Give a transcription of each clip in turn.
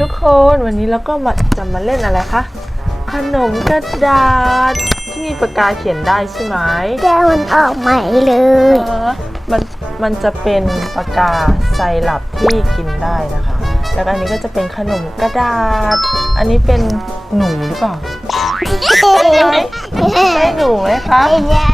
ทุกคนวันนี้เราก็มาจะมาเล่นอะไรคะขนมกระดาษที่มีปากกาเขียนได้ใช่ไหมแก้วมันออกใหม่เลเอยอมันมันจะเป็นปากกาไซรัปที่กินได้นะคะ แล้วก็อันนี้ก็จะเป็นขนมกระดาษ อันนี้เป็นหนูหรือเปล่าใช่ไหมใช่หนูไหมคะไม่ใช่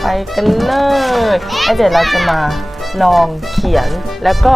ไปกันเลยแล้วเดี๋ยวเราจะมาลองเขียนแล้วก็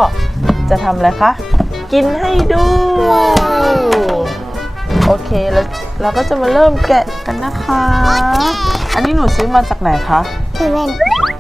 จะทำอะไรคะ กินให้ดู โอเคแล้วเราก็จะมาเริ่มแกะกันนะคะ อันนี้หนูซื้อมาจากไหนคะ เซเว่น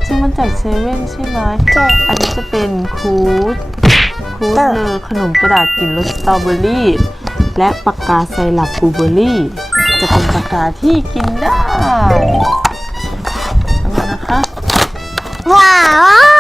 ซื้อมาจากเซเว่นใช่ไหมใช่อันนี้จะเป็นคูดคูดเออเลอขนมกระดาษกลิ่นรสสตรอเบอรี่ และปากกาไซรัปบลูเบอรี่ จะเป็นปากกาที่กินได้ทำมานะคะว้าว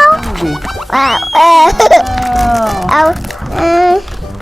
ดูดิว้าวเอออ้าเอาเออ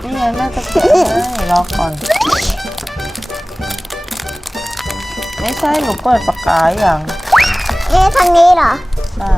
นี่ไงแม่จะให้รอก่อน ไม่ใช่หนูเปิดปากกาอย่างนี่ทางนี้เหรอใช่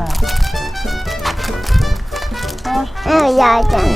อะเออยายจัง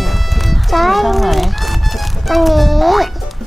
ใช่ทางไหนทางนี้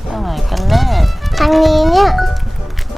ทางไหนกันแน่ทางนี้เนี่ย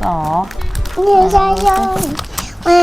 หรอเนี่ยใช่ใช่อื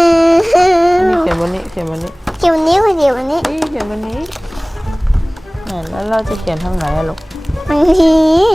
อันนี้มเขียนวันนี้เขียนวันนี้ กี่ยวนิ้วเกี่ยวนี้นี่เขียนวันนี้ไหนแล้วเราจะเขียนทางไหนอะลูกทางนี้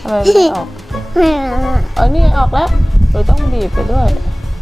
ทำไมไม่ออกอืมเออนี่ออกแล้วเราต้องบีบไปด้วย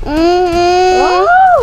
อืมว้าว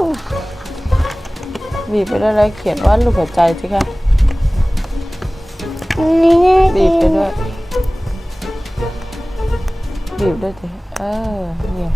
บีบไปด้วยแล้วเขียนว่าลูกหัวใจสิคะนี่น่าบีกิบไปนด้วยบีบด้วยสิเออเนี่ย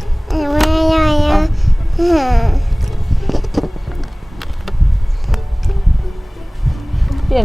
แม่ยายอะอืมเปลี่ย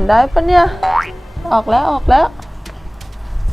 นได้ปะเนี่ย ออกแล้วออกแล้ว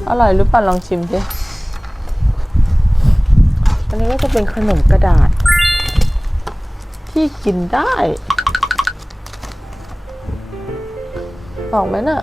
อร่อยหรือเปล่าลองชิมสิอันนี้ก็จะเป็นขนมกระดาษ ที่กินได้ ออกไหมน่ะ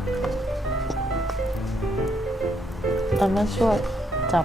เอามาช่วยจับ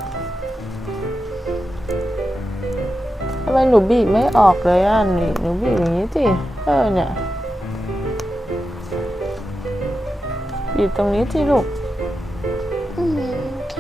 ทำไมหนูบีบไม่ออกเลยอะหนูหนูบีบอย่างนี้สิเออเนี่ย บีบตรงนี้สิลูกอืมโอเค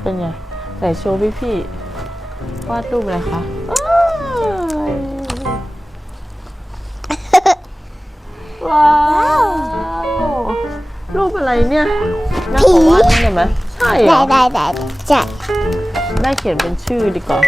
เป็นไงไหนโชว์พี่พี่ๆวาดรูปอะไรคะอ้ายว้าวรูปอะไรเนี่ยแม่ขอวาดนี่ได้ไหมใช่เหรได้อได้ได้ใช่แม่เขียนเป็นชื่อดีกว่า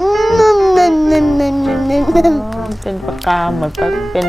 อืมนั่นนั่นนั่นนั่นนั่นอ๋อเป็นปากกาเหมือนปะเป็น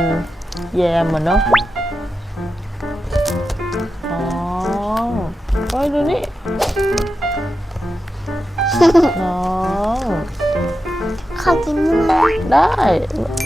แยมเหมือนเนาะ ดูนี่ น้องขอกินด้วยได้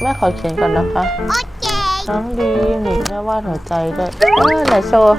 แม่ขอเขียนก่อนนะคะ โอเคน้องดีมนี่แม่วาดหัวใจด้วยเออไหนโชว์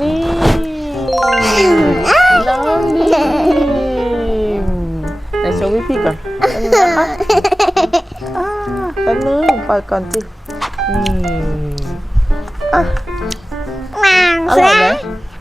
นี่ น้องดีมไหนโชว์พี่พี่ๆก่อนแป๊บนึงนะคะอ่าแป๊บนึงปล่อยก่อนสินี่อะมาอร่อยไหม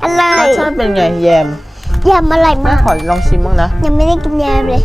อร่อรยสชาติเป็นไงแยมยำอร่อยแม่มากขอลองชิมบ้างนะยังไม่ได้กินยำเลย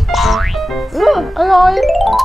อืมอร่อย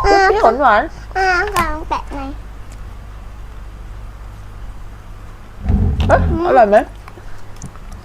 เปรี้ยวหวานอ่าฟังแปะหน่อยๆเอ๊ะอร่อยไหม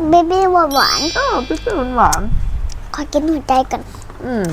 เบบี้หวานหวานอ้าวเปรี้ยวๆหวานๆขอกินหัวใจก่อนๆอืม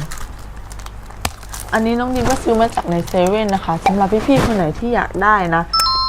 อันนี้น้องดิมก็ซื้อมาจากในเซเว่นนะคะสำหรับพี่ๆคนไหนที่อยากได้นะ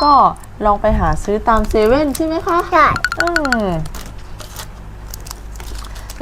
ก็ลองไปหาซื้อตามเซเว่นใช่ไหมคะใช่อืม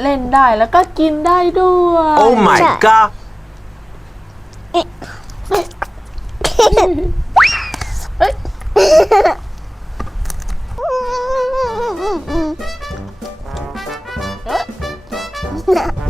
เล่นได้แล้วก็กินได้ด้วย Oh my god. เอ้ยเอ๊ะ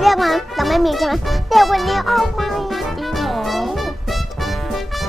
เรียกมาแต่ไม่มีใช่ไหมเดี๋ยววันนี้ออกมาจริงเหรอ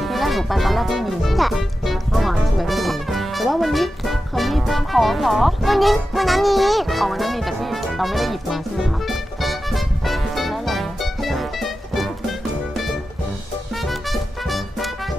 ทีแรกหนูไปตอนแรกไม่มีใช่เมื่อวานใช่ไหมไม่มีแต่ว่าวันนี้เขามีเพิ่มของเหรอวันนี้วันนั้นนี้อ๋อวันนั้นมีแต่ที่เราไม่ได้หยิบมาใช่ไหมคะแล้วอะไรนะ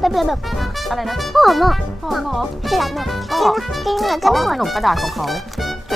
เป็นเป็นแบบอะไรนะหอมอะหอมเหรอขนาดแบบกินกินแล้วเพก็ราะไม่ว่าหวานขนมกระดาษของเขา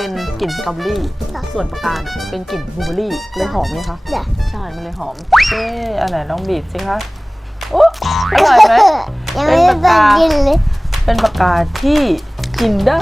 เป็นกลิ่นสตรอเบอรี่ค่ะส่วนปากกาเนี่ยเป็นกลิ่นบลูเบอรี่เลยหอมไงคะ เดี๋ยวใช่ มันเลยหอมเอ๊ะอันไหนลองบีบสิคะอุ๊ยอร่อยไหม ยังไม่ได้เป็นปากกากินเลยเป็นปากกาที่กินได้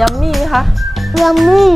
ยัมมี่ไหมคะ ยัมมี่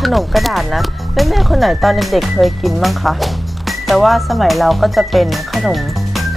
ขนมกระดาษนะแม่แม่ๆคนไหนตอนเด็กๆเคยกินบ้างคะ แต่ว่าสมัยเราก็จะเป็นขนม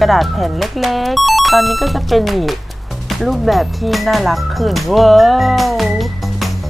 กระดาษแผ่นเล็กๆ ตอนนี้ก็จะเป็นนี่ รูปแบบที่น่ารักขึ้น ว้าว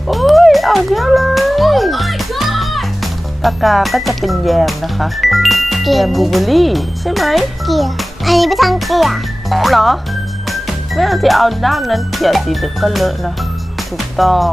โอ้ยเอาเยอะเลย ปากกาก็จะเป็นแยมนะคะเกีแยยมร์บลูเบอรี่ใช่ไหม เกียร์อันนี้เป็นทางเกียร์เหรอแม่จะเอาด้ามนั้นเขี่ยสีเด็กก็เลอะนะ ถูกต้อง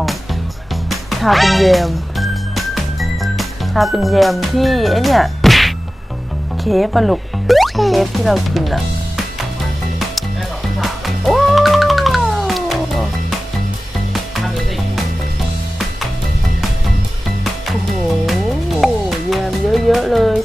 ทาเป็นแยมทาเป็นแยมที่ไอเนี่ย เคฟปะลูกเคฟที่เรากินอะ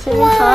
ใช่ไหมคะ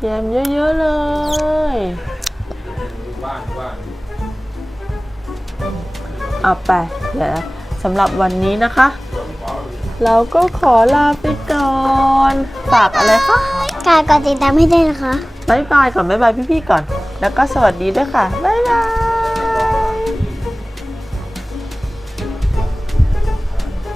แยมเยอะๆเลย เอาไป เดี๋ยวนะสำหรับวันนี้นะคะ เราก็ขอลาไปก่อน ฝากอะไรคะ การกดติดตามให้ด้วยนะคะบายบายก่อนบายบายพี่ๆก่อน แล้วก็สวัสดีด้วยค่ะบายบาย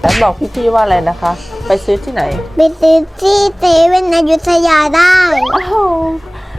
แล้วบอกพี่ๆว่าอะไรนะคะ ไปซื้อที่ไหนไปซื้อที่เซเว่นอยุธยาได้อ้าว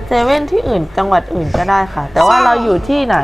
เซเว่นที่อื่นจังหวัดอื่นก็ได้ค่ะ แต่ว่าใช่เราอยู่ที่ไหน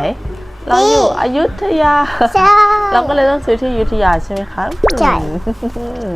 เราอยู่อยุธยา ใช่ เราก็เลยต้องซื้อที่อยุธยาใช่ไหมคะใช่ อืม